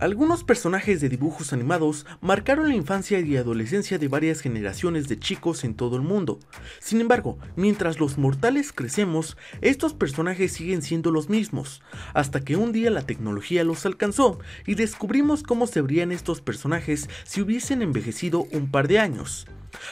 Algunos personajes de dibujos animados marcaron la infancia y adolescencia de varias generaciones de chicos en todo el mundo. Sin embargo, mientras los mortales crecemos, estos personajes siguen siendo los mismos, hasta que un día la tecnología los alcanzó y descubrimos cómo se verían estos personajes si hubiesen envejecido un par de años.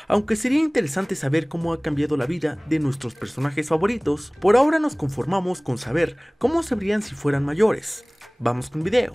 Aunque sería interesante saber cómo ha cambiado la vida de nuestros personajes favoritos, por ahora nos conformamos con saber cómo se verían si fueran mayores. Vamos con video.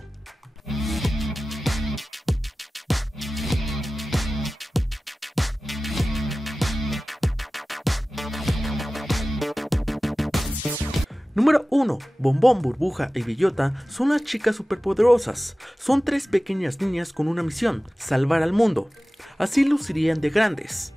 Número 1. Bombón, Burbuja y Bellota son las chicas superpoderosas. Son tres pequeñas niñas con una misión, salvar al mundo. Así lucirían de grandes.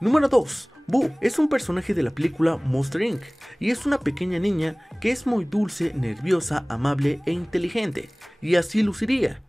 Número 2. Boo es un personaje de la película Monster Inc. y es una pequeña niña que es muy dulce, nerviosa, amable e inteligente, y así luciría.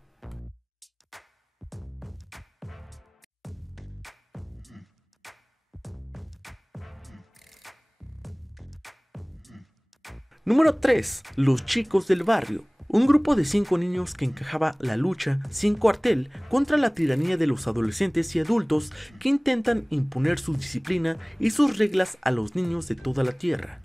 Número 3. Los chicos del barrio. Un grupo de cinco niños que encajaba la lucha sin cuartel contra la tiranía de los adolescentes y adultos que intentan imponer su disciplina y sus reglas a los niños de toda la tierra.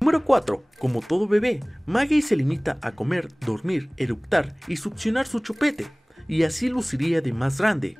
Número 4. Como todo bebé, Maggie se limita a comer, dormir, eructar y succionar su chupete, y así luciría de más grande,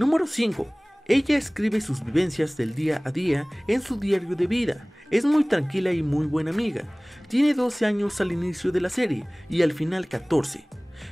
Número 5. Ella escribe sus vivencias del día a día en su diario de vida. Es muy tranquila y muy buena amiga. Tiene 12 años al inicio de la serie y al final 14.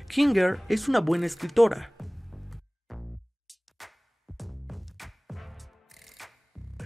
Kinger es una buena escritora.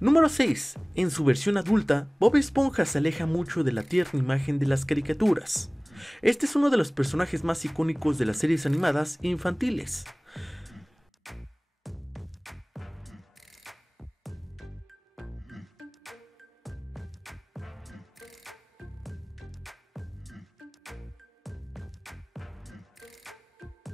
Número 6. En su versión adulta, Bob Esponja se aleja mucho de la tierna imagen de las caricaturas. Este es uno de los personajes más icónicos de las series animadas infantiles.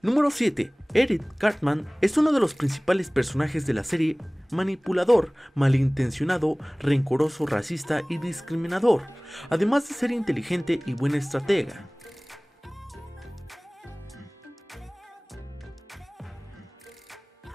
Número 7. Eric Cartman es uno de los principales personajes de la serie manipulador, malintencionado, rencoroso, racista y discriminador, además de ser inteligente y buena estratega.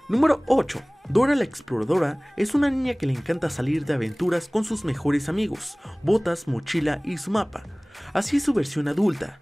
Número 8. Dora la Exploradora es una niña que le encanta salir de aventuras con sus mejores amigos, botas, mochila y su mapa. Así es su versión adulta,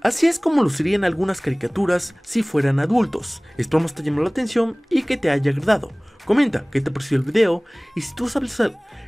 Así es como lucirían algunas caricaturas si fueran adultos. Esperamos te llamado la atención y que te haya agradado. Comenta qué te pareció el video y si tú sabes,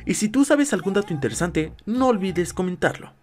y si tú sabes algún dato interesante, no olvides comentarlo.